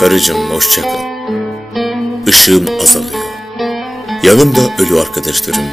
Karıcığım hoşça kal. Işığım azalıyor. Yanımda ölü arkadaşlarım.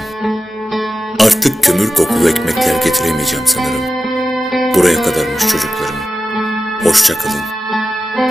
Artık kömür kokulu ekmekler getiremeyeceğim sanırım. Buraya kadarmış çocuklarım. Hoşça kalın.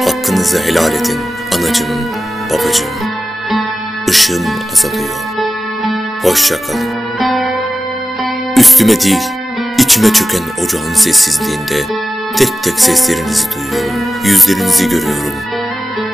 Hakkınızı helal edin anacığım, babacığım. Işığım azalıyor. Hoşça kalın. Üstüme değil, içime çöken ocağın sessizliğinde tek tek seslerinizi duyuyorum, yüzlerinizi görüyorum.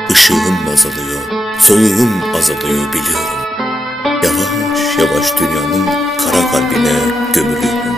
Işığım azalıyor, soluğum azalıyor biliyorum. Yavaş yavaş dünyanın kara kalbine gömülüyorum.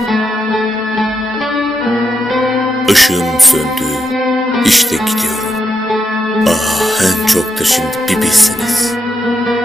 Işığım söndü, işte gidiyorum. Ah en çok da şimdi bir bilseniz.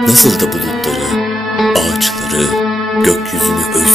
Nasıl da bulutları, ağaçları, gökyüzünü özlüyorum.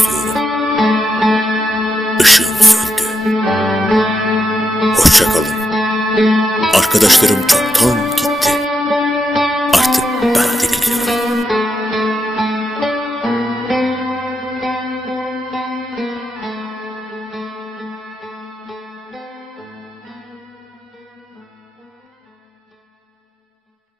Arkadaşlarım çoktan.